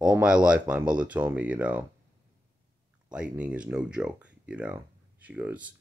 all my life, my mother told me, you know, lightning is no joke. You know, she goes,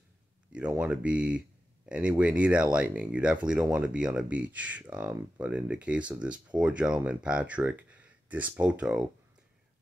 you don't want to be anywhere near that lightning. You definitely don't want to be on a beach. Um, but in the case of this poor gentleman, Patrick Dispoto,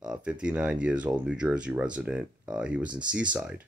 uh, 59 years old, New Jersey resident, uh, he was in Seaside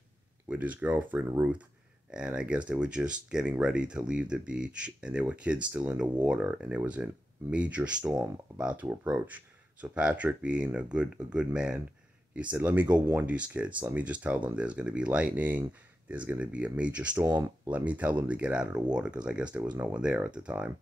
with his girlfriend Ruth, and I guess they were just getting ready to leave the beach, and there were kids still in the water, and there was a major storm about to approach. So Patrick, being a good a good man, he said, "Let me go warn these kids. Let me just tell them there's going to be lightning." There's going to be a major storm. Let me tell them to get out of the water because I guess there was no one there at the time.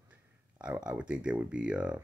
I, I would think there would be a,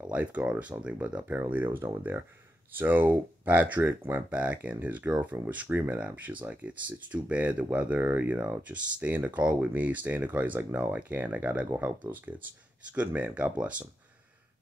a lifeguard or something, but apparently there was no one there. So Patrick went back, and his girlfriend was screaming at him. She's like, "It's it's too bad the weather. You know, just stay in the car with me. Stay in the car." He's like, "No, I can't. I gotta go help those kids." He's a good man. God bless him.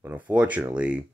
But unfortunately,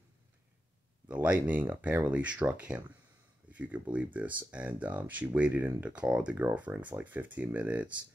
the lightning apparently struck him if you could believe this. And um, she waited in the car the girlfriend for like 15 minutes,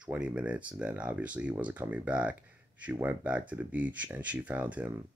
20 minutes, and then obviously he wasn't coming back. She went back to the beach and she found him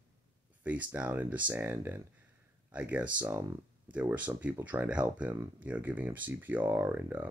face down in the sand. And I guess um, there were some people trying to help him, you know, giving him CPR. And uh,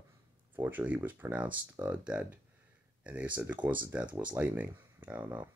fortunately, he was pronounced uh, dead. And they said the cause of death was lightning. I don't know.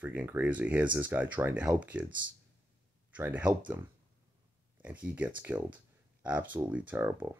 Freaking crazy. Here's this guy trying to help kids, trying to help them, and he gets killed. Absolutely terrible.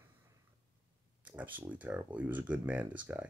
Absolutely terrible. He was a good man, this guy.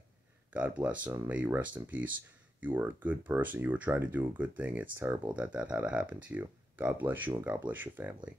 God bless him. May he rest in peace. You were a good person. You were trying to do a good thing. It's terrible that that had to happen to you. God bless you and God bless your family.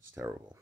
It's terrible.